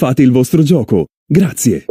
Fate il vostro gioco. Grazie.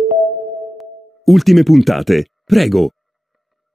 Ultime puntate. Prego.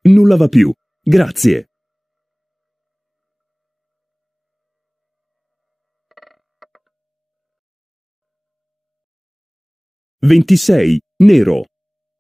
Nulla va più. Grazie. Ventisei. Nero.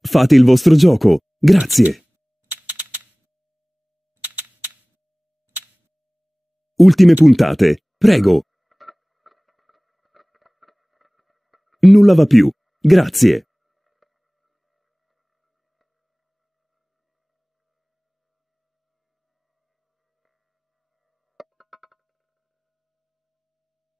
Fate il vostro gioco. Grazie. Ultime puntate. Prego. Nulla va più. Grazie.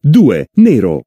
Due. Nero.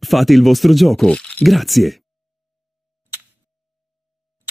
Fate il vostro gioco. Grazie.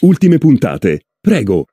Ultime puntate. Prego.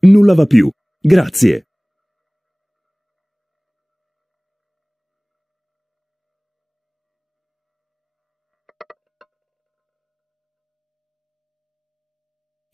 Nulla va più. Grazie.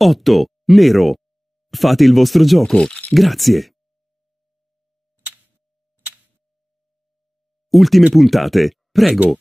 Otto. Nero. Fate il vostro gioco. Grazie. Ultime puntate. Prego.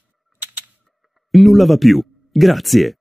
Nulla va più. Grazie.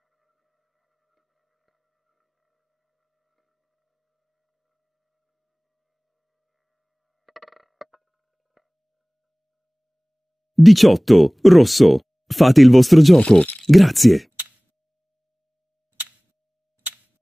Diciotto. Rosso. Fate il vostro gioco. Grazie.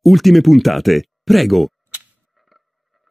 Ultime puntate. Prego.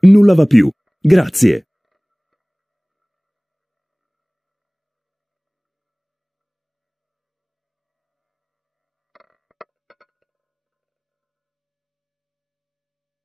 Nulla va più. Grazie.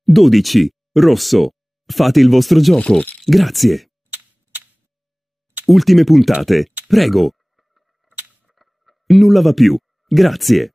Dodici. Rosso. Fate il vostro gioco. Grazie. Ultime puntate. Prego. Nulla va più. Grazie.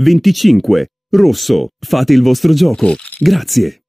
Venticinque. Rosso. Fate il vostro gioco. Grazie.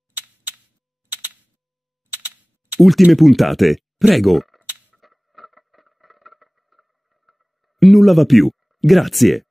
Ultime puntate. Prego. Nulla va più. Grazie.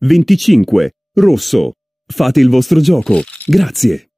Venticinque. Rosso. Fate il vostro gioco. Grazie.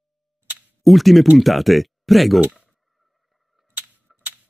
Ultime puntate. Prego.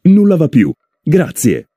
Nulla va più. Grazie.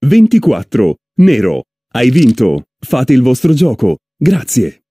Ventiquattro. Nero. Hai vinto. Fate il vostro gioco. Grazie.